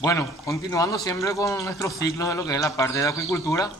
Bueno, continuando siempre con nuestro ciclo de lo que es la parte de acuicultura,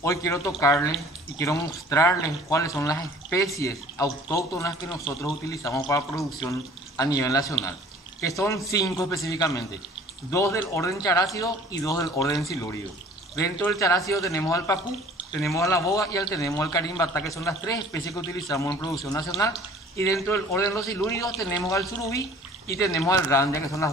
hoy quiero tocarles y quiero mostrarles cuáles son las especies autóctonas que nosotros utilizamos para producción a nivel nacional, que son cinco específicamente, dos del orden charácido y dos del orden silúrido. Dentro del charácido tenemos al pacú, tenemos a la boga y al tenemos al carimbata, que son las tres especies que utilizamos en producción nacional, y dentro del orden de los silúridos tenemos al surubí y tenemos al randia, que son las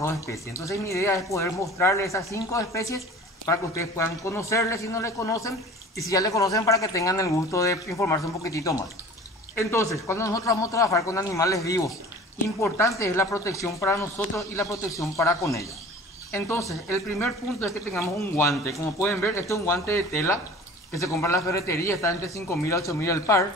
dos especies. Entonces mi idea es poder mostrarles esas cinco especies para que ustedes puedan conocerles si no les conocen y si ya les conocen para que tengan el gusto de informarse un poquitito más. Entonces, cuando nosotros vamos a trabajar con animales vivos, importante es la protección para nosotros y la protección para con ellos. Entonces, el primer punto es que tengamos un guante. Como pueden ver, este es un guante de tela que se compra en la ferretería, está entre 5.000 a 8.000 el par.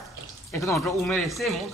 Esto nosotros humedecemos,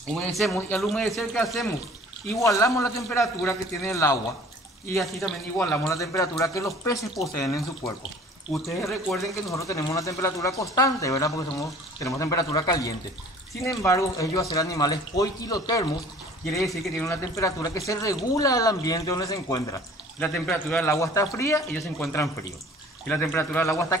humedecemos y al humedecer, ¿qué hacemos? Igualamos la temperatura que tiene el agua y así también igualamos la temperatura que los peces poseen en su cuerpo. Ustedes recuerden que nosotros tenemos una temperatura constante, ¿verdad? Porque tenemos temperatura caliente. Sin embargo, ellos a ser animales poiquilotermos, quiere decir que tienen una temperatura que se regula al ambiente donde se encuentra. La temperatura del agua está fría, ellos se encuentran fríos. Si la temperatura del agua está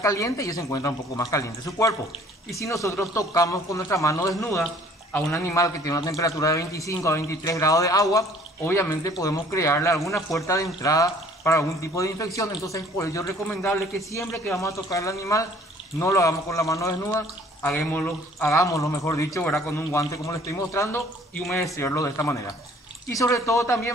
caliente, ellos se encuentran un poco más caliente su cuerpo. Y si nosotros tocamos con nuestra mano desnuda, a un animal que tiene una temperatura de 25 a 23 grados de agua, obviamente podemos crearle alguna puerta de entrada para algún tipo de infección. Entonces, por ello es recomendable que siempre que vamos a tocar al animal, no lo hagamos con la mano desnuda, hagámoslo, hagámoslo mejor dicho, con un guante como le estoy mostrando y humedecerlo de esta manera. Y sobre todo también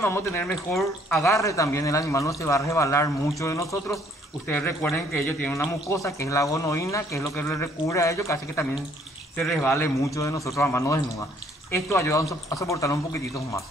vamos a tener mejor agarre también, el animal no se va a resbalar mucho de nosotros. Ustedes recuerden que ellos tienen una mucosa que es la gonoína, que es lo que le recubre a ellos, que hace que también se resbale mucho de nosotros a mano desnuda. Esto ayuda a soportar un poquitito más.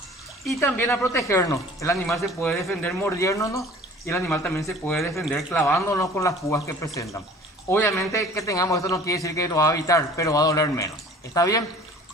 Y también a protegernos. El animal se puede defender mordiéndonos y el animal también se puede defender clavándonos con las púas que presentan. Obviamente que tengamos esto no quiere decir que lo va a evitar, pero va a doler menos. ¿Está bien?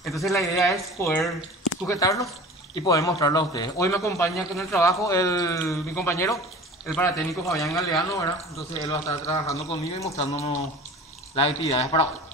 Entonces la idea es poder sujetarlos y poder mostrarlo a ustedes. Hoy me acompaña aquí en el trabajo el, mi compañero, el paratécnico Fabián Galeano, ¿verdad? Entonces él va a estar trabajando conmigo y mostrándonos las actividades para hoy.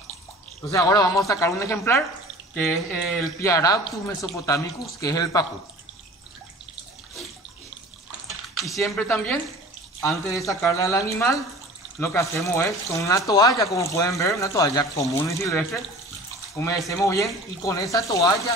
Entonces ahora vamos a sacar un ejemplar que es el Piaraptus mesopotamicus, que es el pacu. Y siempre también, antes de sacarle al animal, lo que hacemos es con una toalla, como pueden ver, una toalla común y silvestre, humedecemos bien y con esa toalla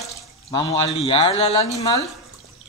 vamos a liarle al animal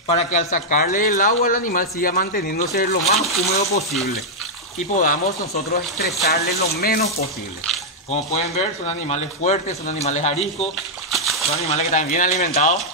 para que al sacarle el agua al animal siga manteniéndose lo más húmedo posible y podamos nosotros estresarle lo menos posible. Como pueden ver, son animales fuertes, son animales ariscos, son animales que están bien alimentados,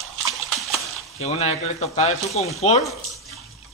que una vez que les toca de su confort,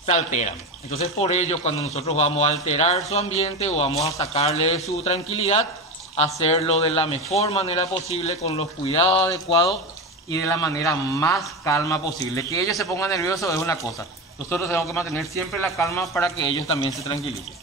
se alteran. Entonces por ello, cuando nosotros vamos a alterar su ambiente o vamos a sacarle de su tranquilidad, hacerlo de la mejor manera posible, con los cuidados adecuados y de la manera más calma posible. Que ellos se pongan nerviosos es una cosa. Nosotros tenemos que mantener siempre la calma para que ellos también se tranquilicen.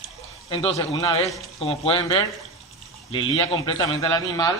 Entonces, una vez, como pueden ver, le lía completamente al animal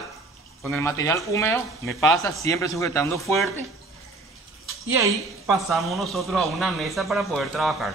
con el material húmedo, me pasa siempre sujetando fuerte y ahí pasamos nosotros a una mesa para poder trabajar.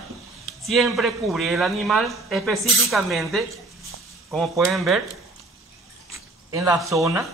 Siempre cubrir el animal específicamente, como pueden ver, en la zona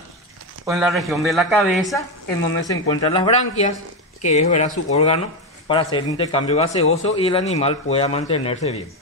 o en la región de la cabeza, en donde se encuentran las branquias, que es su órgano para hacer el intercambio gaseoso y el animal pueda mantenerse bien.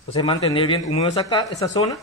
Entonces mantener bien húmedo esa, esa zona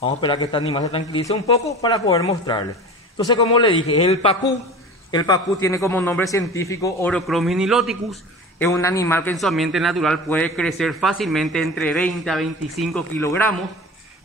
Vamos a esperar que este animal se tranquilice un poco para poder mostrarle. Entonces, como le dije, el pacú. El pacú tiene como nombre científico Orochromys niloticus. Es un animal que en su ambiente natural puede crecer fácilmente entre 20 a 25 kilogramos.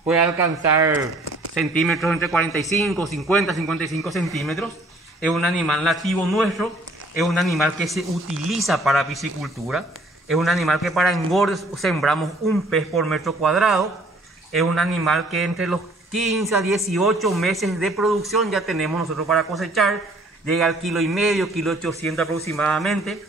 Puede alcanzar centímetros entre 45, 50, 55 centímetros. Es un animal nativo nuestro. Es un animal que se utiliza para piscicultura. Es un animal que para engordes sembramos un pez por metro cuadrado es un animal que entre los 15 a 18 meses de producción ya tenemos nosotros para cosechar. Llega al kilo y medio, kilo 800 aproximadamente.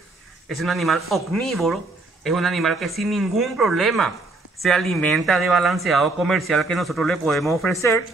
Es un animal omnívoro. Es un animal que sin ningún problema se alimenta de balanceado comercial que nosotros le podemos ofrecer,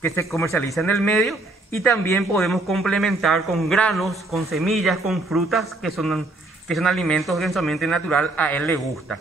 que se comercializa en el medio. Y también podemos complementar con granos, con semillas, con frutas, que son, que son alimentos que en su ambiente natural a él le gusta.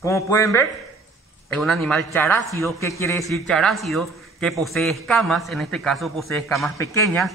Como pueden ver, es un animal charácido. ¿Qué quiere decir charácido? Que posee escamas, en este caso posee escamas pequeñas.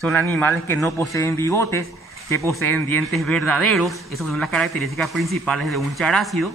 Son animales que no poseen bigotes, que poseen dientes verdaderos. Esas son las características principales de un charácido.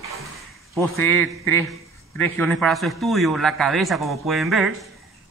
posee tres regiones para su estudio, la cabeza como pueden ver,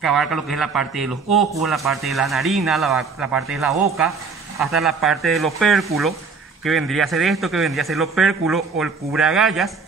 que abarca lo que es la parte de los ojos, la parte de la narina, la, parte de la boca, hasta la parte del opérculo, que vendría a ser esto, que vendría a ser el opérculo o el cubre agallas.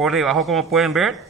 Por debajo, como pueden ver,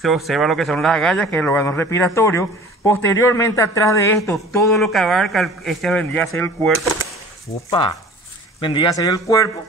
se observa lo que son las agallas, que es el órgano respiratorio. Posteriormente, atrás de esto, todo lo que abarca, este vendría a ser el cuerpo. Vendría a ser el cuerpo,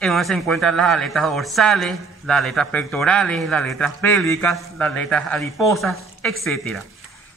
en donde se encuentran las aletas dorsales, las aletas pectorales, las aletas pélvicas, las aletas adiposas, etc.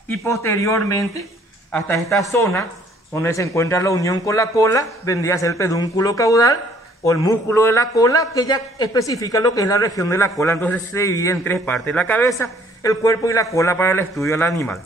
Y posteriormente, hasta esta zona, donde se encuentra la unión con la cola, vendría a ser el pedúnculo caudal o el músculo de la cola, que ya especifica lo que es la región de la cola. Entonces se divide en tres partes, la cabeza, el cuerpo y la cola para el estudio del animal.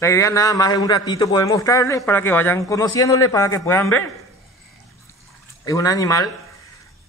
La idea nada más es un ratito poder mostrarles para que vayan conociéndole, para que puedan ver es un animal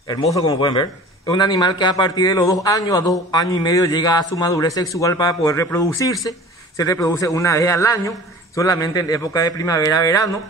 hermoso como pueden ver. Es un animal que a partir de los dos años a dos años y medio llega a su madurez sexual para poder reproducirse. Se reproduce una vez al año, solamente en época de primavera-verano.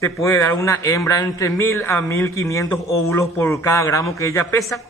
Te puede dar una hembra entre 1000 a 1500 óvulos por cada gramo que ella pesa.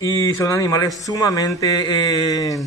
Y son animales sumamente eh,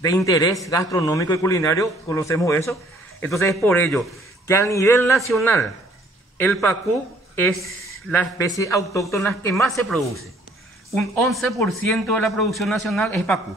de interés gastronómico y culinario, conocemos eso. Entonces es por ello que a nivel nacional el pacú es la especie autóctona que más se produce. Un 11% de la producción nacional es pacú.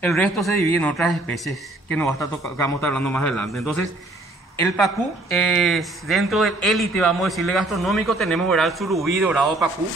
El resto se divide en otras especies que, nos va a estar vamos a estar hablando más adelante. Entonces, el pacú es dentro del élite, vamos a decirle gastronómico, tenemos el surubí, dorado pacú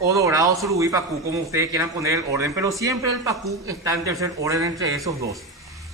o dorado surubí pacú, como ustedes quieran poner el orden, pero siempre el pacú está en tercer orden entre esos dos.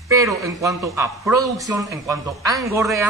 Pero en cuanto a producción, en cuanto a engorde de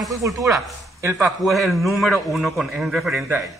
el Pacú es el número uno con, en referente a ellos.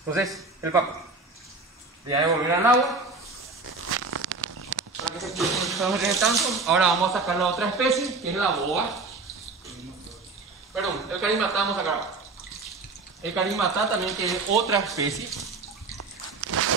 Entonces, el Pacú. Ya de volver al agua. Ahora vamos a sacar la otra especie, que es la boa. Perdón, el carimatá vamos a sacar. El carimatá también tiene otra especie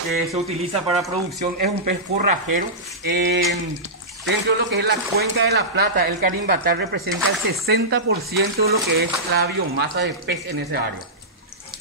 que se utiliza para producción. Es un pez forrajero. Eh, Dentro de lo que es la cuenca de la Plata, el carimbatá representa el 60% de lo que es la biomasa de pez en ese área.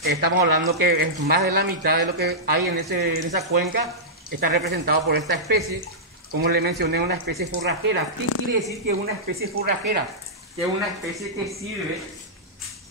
Estamos hablando que es más de la mitad de lo que hay en, ese, en esa cuenca, está representado por esta especie. Como le mencioné, una especie forrajera. ¿Qué quiere decir que es una especie forrajera? Que es una especie que sirve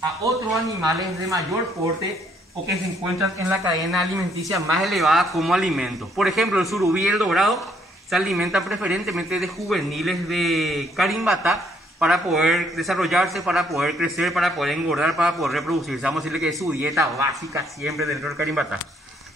a otros animales de mayor porte o que se encuentran en la cadena alimenticia más elevada como alimentos. Por ejemplo, el surubí el dorado se alimenta preferentemente de juveniles de carimbata para poder desarrollarse, para poder crecer, para poder engordar, para poder reproducirse. Vamos a decirle que es su dieta básica siempre dentro del carimbata.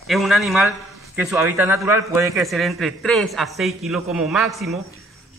Es un animal que su hábitat natural puede crecer entre 3 a 6 kilos como máximo.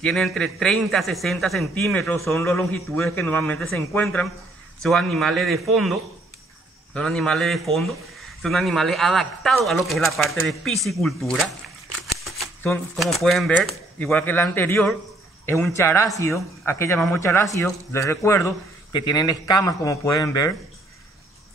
Tiene entre 30 a 60 centímetros, son las longitudes que normalmente se encuentran. Son animales de fondo, son animales de fondo, son animales adaptados a lo que es la parte de piscicultura son, como pueden ver, igual que el anterior, es un charácido. ¿A qué llamamos charácido? Les recuerdo que tienen escamas, como pueden ver.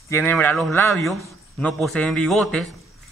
Tienen los labios, no poseen bigotes.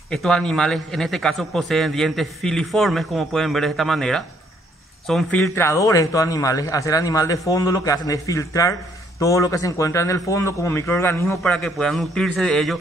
Estos animales, en este caso, poseen dientes filiformes, como pueden ver de esta manera. Son filtradores estos animales. Hacer animal de fondo lo que hacen es filtrar todo lo que se encuentra en el fondo como microorganismos para que puedan nutrirse de ellos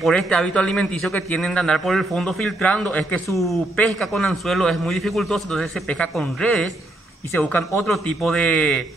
por este hábito alimenticio que tienen de andar por el fondo filtrando, es que su pesca con anzuelo es muy dificultosa, entonces se pesca con redes y se buscan otro tipo de,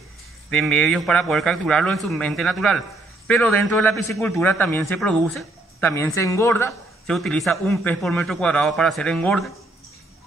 de medios para poder capturarlo en su mente natural. Pero dentro de la piscicultura también se produce, también se engorda, se utiliza un pez por metro cuadrado para hacer engorde.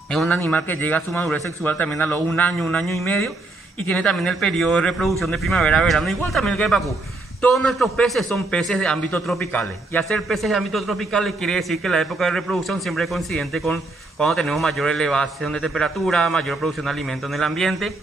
Es un animal que llega a su madurez sexual también a los un año, un año y medio y tiene también el periodo de reproducción de primavera-verano, igual también que el pacú. Todos nuestros peces son peces de ámbito tropicales. Y hacer peces de ámbito tropicales quiere decir que la época de reproducción siempre es coincidente con cuando tenemos mayor elevación de temperatura, mayor producción de alimento en el ambiente,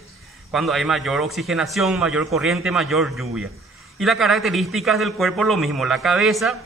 cuando hay mayor oxigenación, mayor corriente, mayor lluvia. Y las características del cuerpo lo mismo, la cabeza,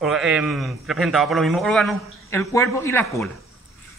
eh, representada por los mismos órganos, el cuerpo y la cola.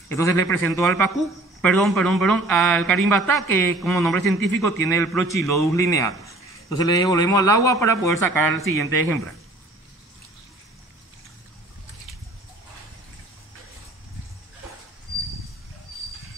Entonces le presento al pacú, perdón, perdón, perdón, al carimbatá, que como nombre científico tiene el Prochilodus lineatus. Entonces le devolvemos al agua para poder sacar el siguiente ejemplar.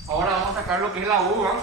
Ahora vamos a sacar lo que es la uva.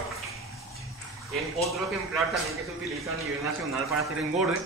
Es otro ejemplar también que se utiliza a nivel nacional para hacer engorde.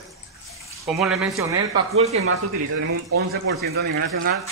Como le mencioné, el pacul que más se utiliza, tenemos un 11% a nivel nacional.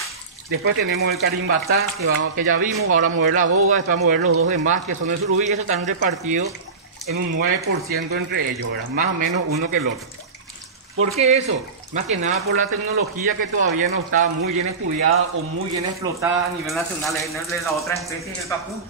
Después tenemos el carimbatá, que, que ya vimos, ahora mover la boga, después mover los dos demás, que son el surubí, eso están repartidos en un 9% entre ellos, ¿verdad? Más o menos uno que el otro. ¿Por qué eso? Más que nada por la tecnología que todavía no está muy bien estudiada o muy bien explotada a nivel nacional. En la otra especie, el pacú,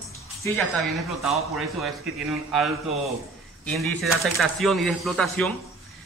sí ya está bien explotado, por eso es que tiene un alto índice de aceptación y de explotación.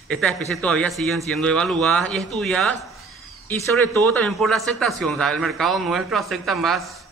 Estas especies todavía siguen siendo evaluadas y estudiadas y sobre todo también por la aceptación. O sea, el mercado nuestro acepta más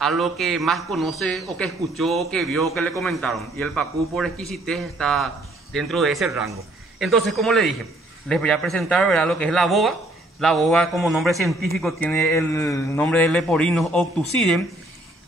a lo que más conoce o que escuchó o que vio o que le comentaron. Y el Pacú por exquisitez está dentro de ese rango. Entonces, como le dije, les voy a presentar ¿verdad? lo que es la boga. La boga como nombre científico tiene el nombre de Leporinus obtusidem.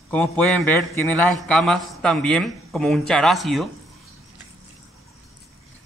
Como pueden ver, tiene las escamas también como un charácido.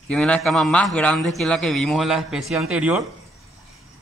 Tiene las escamas más grandes que la que vimos en la especie anterior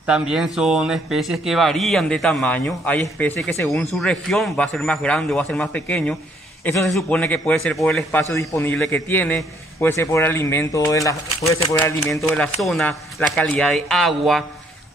también son especies que varían de tamaño. Hay especies que según su región va a ser más grande o va a ser más pequeño. Eso se supone que puede ser por el espacio disponible que tiene, puede ser por el alimento de la, puede ser por el alimento de la zona, la calidad de agua,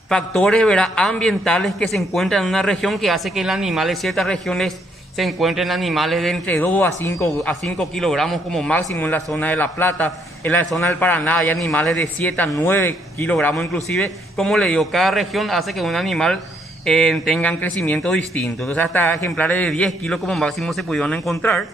factores ambientales que se encuentran en una región que hace que el animal en ciertas regiones se encuentren animales de entre 2 a 5, a 5 kilogramos como máximo en la zona de La Plata. En la zona del Paraná hay animales de 7 a 9 kilogramos inclusive. Como le digo, cada región hace que un animal eh, tenga un crecimiento distinto. Entonces hasta ejemplares de 10 kilos como máximo se pudieron encontrar.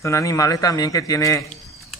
Son animales también que tiene,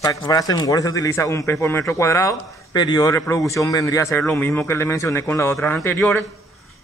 para su engorde se utiliza un pez por metro cuadrado. Periodo de reproducción vendría a ser lo mismo que le mencioné con las otras anteriores.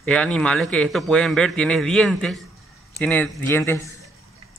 Eh, animales que esto pueden ver, tiene dientes tiene dientes,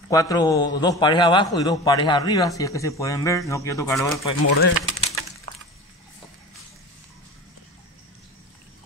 cuatro, dos pares abajo y dos pares arriba, si es que se pueden ver. No quiero tocarlo, pueden morder.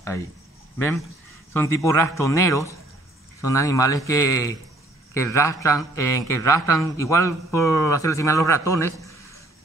Ahí. ¿Ven? Son tipos rastroneros. Son animales que, que rastran, eh, que rastran igual por hacerle similar a los ratones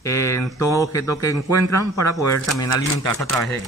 en todo objeto que encuentran para poder también alimentarse a través de él.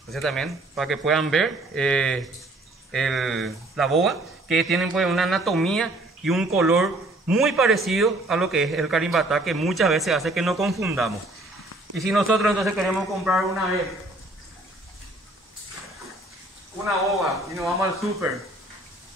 Entonces también, para que puedan ver eh, el, la boga, que tienen pues una anatomía y un color muy parecido a lo que es el carimbatá, que muchas veces hace que no confundamos. Y si nosotros entonces queremos comprar una vez una boga y nos vamos al super,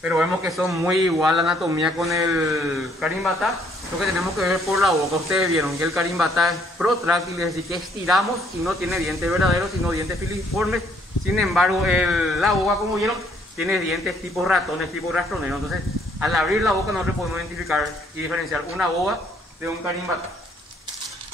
pero vemos que son muy igual la anatomía con el carimbatá, lo que tenemos que ver por la boca. Ustedes vieron que el carimbatá es protráctil, es decir, que estiramos y no tiene dientes verdaderos, sino dientes filiformes. Sin embargo, el, la boga, como vieron, tiene dientes tipo ratones, tipo rastroneros. Entonces, al abrir la boca nosotros podemos identificar y diferenciar una boga de un carimbata.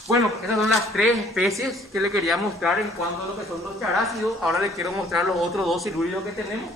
Bueno, esas son las tres especies que le quería mostrar en cuanto a lo que son los charácidos. Ahora les quiero mostrar los otros dos siluridos que tenemos.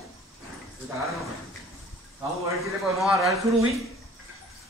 Vamos a ver si le podemos agarrar el surubí.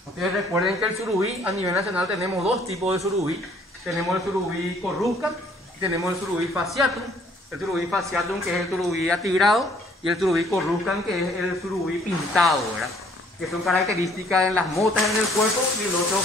Ustedes recuerden que el surubí, a nivel nacional tenemos dos tipos de surubí. Tenemos el surubí corrusca y tenemos el surubí fasciatum. El surubí fasciatum que es el surubí atigrado y el surubí corruscan, que es el surubí pintado, ¿verdad? Que son características en las motas en el cuerpo y el otro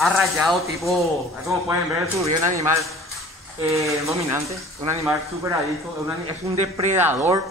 arrayado tipo, como pueden ver, el surubí es un animal eh, dominante, un animal súper adicto, es un depredador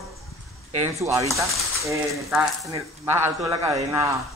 en su hábitat, está en el más alto de la cadena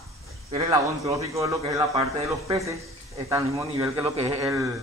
del eslabón trófico lo que es la parte de los peces, está al mismo nivel que lo que es el,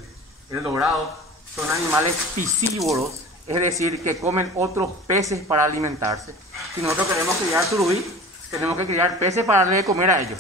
el dorado, son animales piscívoros, es decir, que comen otros peces para alimentarse. Si nosotros queremos criar surubí, tenemos que criar peces para darle de comer a ellos.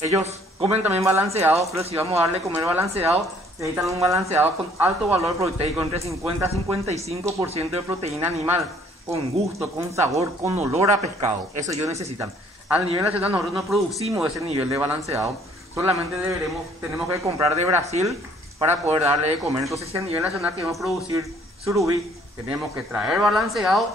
Ellos comen también balanceado, pero si vamos a darle de comer balanceado, necesitan un balanceado con alto valor proteico, entre 50 a 55% de proteína animal, con gusto, con sabor, con olor a pescado. Eso ellos necesitan. Al nivel nacional nosotros no producimos ese nivel de balanceado, solamente deberemos, tenemos que comprar de Brasil para poder darle de comer. Entonces si a nivel nacional queremos producir surubí, tenemos que traer balanceado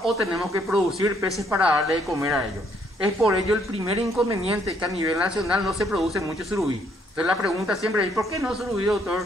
o tenemos que producir peces para darle de comer a ellos. Es por ello el primer inconveniente que a nivel nacional no se produce mucho surubí. Entonces la pregunta siempre es, ¿por qué no surubí, doctor?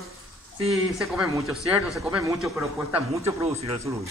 Si se come mucho, cierto, se come mucho, pero cuesta mucho producir el surubí.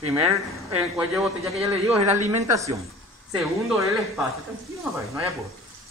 Primer el cuello de botella que ya le digo es la alimentación. Segundo, el espacio.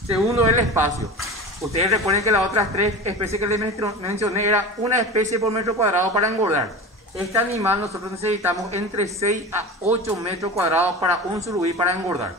Segundo, el espacio. Ustedes recuerden que las otras tres especies que les mencioné era una especie por metro cuadrado para engordar. Este animal nosotros necesitamos entre 6 a 8 metros cuadrados para un surubí para engordar.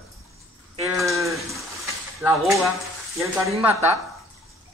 la boga y el carimbata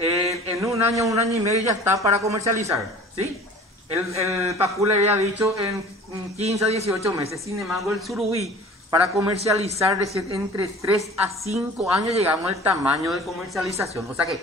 eh, en un año, un año y medio ya está para comercializar. ¿sí? El, el Pacú le había dicho en 15 a 18 meses. Sin embargo, el surubí para comercializar entre 3 a 5 años llegamos al tamaño de comercialización. O sea que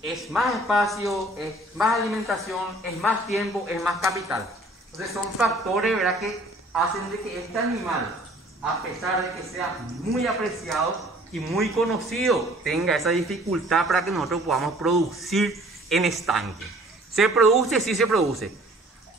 es más espacio, es más alimentación, es más tiempo, es más capital. Entonces son factores ¿verdad? que hacen de que este animal, a pesar de que sea muy apreciado y muy conocido, tenga esa dificultad para que nosotros podamos producir en estanque. ¿Se produce? Sí se produce.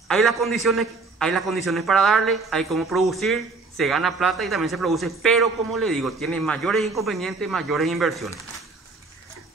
Hay las condiciones, hay las condiciones para darle, hay cómo producir, se gana plata y también se produce, pero como le digo, tiene mayores inconvenientes, mayores inversiones.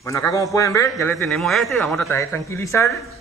Bueno, acá como pueden ver, ya le tenemos este, vamos a tratar de tranquilizar.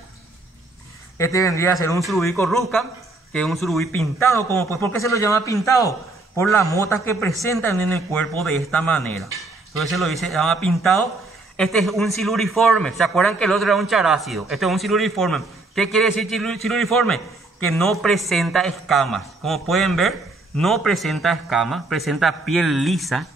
Este vendría a ser un surubí corrusca, que es un surubí pintado, como pues, ¿por qué se lo llama pintado? Por las motas que presentan en el cuerpo de esta manera. Entonces se lo dice, se llama pintado. Este es un siluriforme, ¿se acuerdan que el otro era un charácido? Este es un siluriforme. ¿Qué quiere decir siluriforme? Que no presenta escamas. Como pueden ver, no presenta escamas, presenta piel lisa,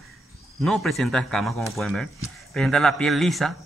no presenta escamas como pueden ver, presenta la piel lisa,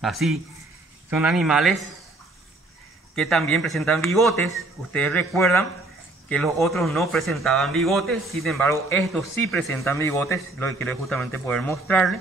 así, son animales que también presentan bigotes, ustedes recuerdan que los otros no presentaban bigotes, sin embargo estos sí presentan bigotes, lo que quiero justamente poder mostrarles,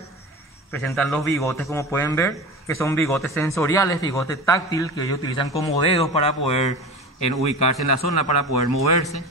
presentan los bigotes como pueden ver, que son bigotes sensoriales, bigotes táctil, que ellos utilizan como dedos para poder en ubicarse en la zona para poder moverse.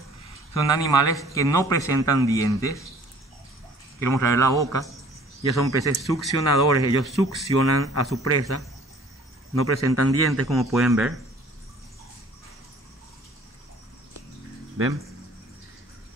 Son animales que no presentan dientes. Quiero mostrarles la boca. Ellos son peces succionadores, ellos succionan a su presa. No presentan dientes como pueden ver. ¿Ven?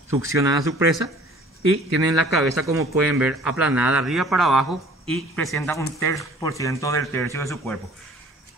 Succionan su presa y tienen la cabeza como pueden ver aplanada arriba para abajo y presentan un tercio por ciento del tercio de su cuerpo.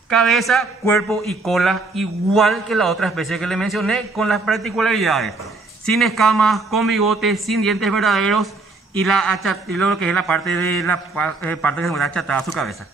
Cabeza, cuerpo y cola igual que la otra especie que le mencioné con las particularidades. Sin escamas, con bigotes, sin dientes verdaderos y, la lo que es la parte de la eh, parte que achatada a su cabeza.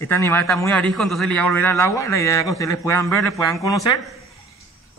Este animal está muy arisco, entonces le voy a volver al agua. La idea es que ustedes les puedan ver, le puedan conocer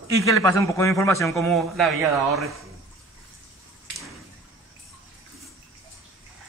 y que le pase un poco de información como la había dado recién.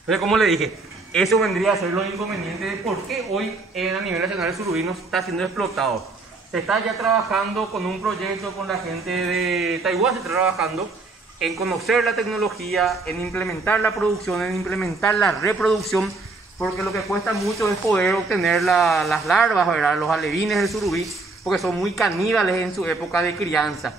Entonces, como le dije, eso vendría a ser lo inconveniente de por qué hoy en, a nivel nacional el surubí no está siendo explotado. Se está ya trabajando con un proyecto con la gente de Taiwán, se está trabajando en conocer la tecnología, en implementar la producción, en implementar la reproducción, porque lo que cuesta mucho es poder obtener las larvas, ¿verdad? los alevines del surubí, porque son muy caníbales en su época de crianza.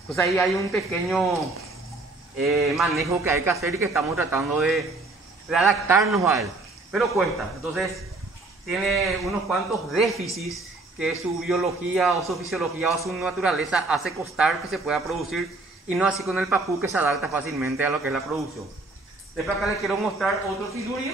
Entonces ahí hay un pequeño eh, manejo que hay que hacer y que estamos tratando de, de adaptarnos a él pero cuesta. Entonces, tiene unos cuantos déficits que su biología o su fisiología o su naturaleza hace costar que se pueda producir y no así con el papú que se adapta fácilmente a lo que es la producción. Después acá les quiero mostrar otro silurio,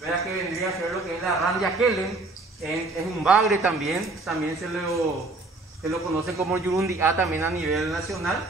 verá que vendría a ser lo que es la Randia Kellen, es un bagre también, también se lo, se lo conoce como Yurundi A también a nivel nacional,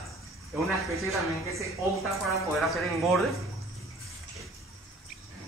es una especie también que se opta para poder hacer engordes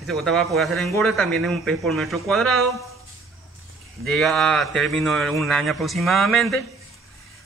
este bota va a poder hacer engorde, también es un pez por metro cuadrado. Llega a término de un año aproximadamente.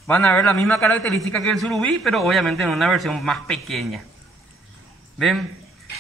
Van a ver la misma característica que el surubí, pero obviamente en una versión más pequeña. ¿Ven?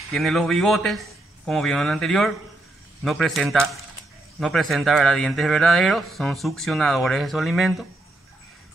Tiene los bigotes, como vieron en el anterior. No presenta, no presenta dientes verdaderos, son succionadores de su alimento.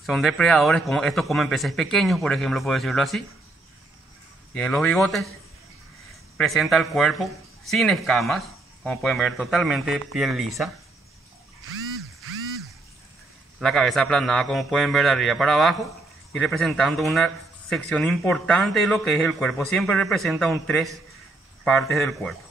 Son depredadores, como estos comen peces pequeños, por ejemplo, por decirlo así. Tiene los bigotes. Presenta el cuerpo sin escamas, como pueden ver totalmente piel lisa. La cabeza aplanada como pueden ver de arriba para abajo y representando una sección importante de lo que es el cuerpo. Siempre representa un tres partes del cuerpo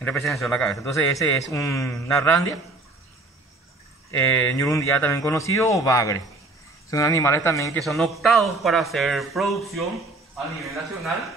representación de la cabeza. Entonces ese es una randia, eh, ñurundia también conocido o bagre. Son animales también que son optados para hacer producción a nivel nacional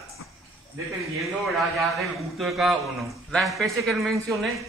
dependiendo ¿verdad? ya del gusto de cada uno. Las especies que mencioné,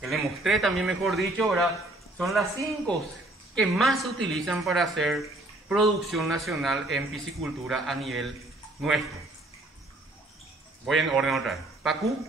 que le mostré también mejor dicho, ¿verdad? son las cinco que más se utilizan para hacer producción nacional en piscicultura a nivel nuestro. Voy en orden otra vez. Pacú,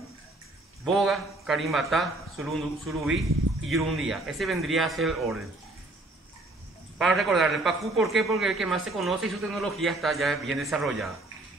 Boga, Carimatá, Surubí y Yurundía. Ese vendría a ser el orden. Para recordarle, Pacú, ¿por qué? Porque es el que más se conoce y su tecnología está ya bien desarrollada.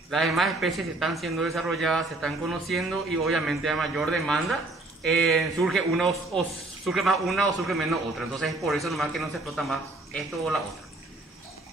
Las demás especies están siendo desarrolladas, se están conociendo y obviamente a mayor demanda eh, surge, una o, surge más una o surge menos otra. Entonces es por eso nomás que no se explota más esto o la otra.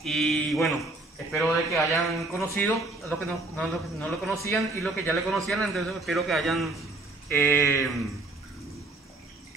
Y bueno, Espero de que hayan conocido los que no, no, lo conocían y los que ya le conocían, entonces espero que hayan eh,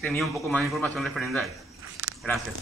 tenido un poco más de información referente a él. Gracias.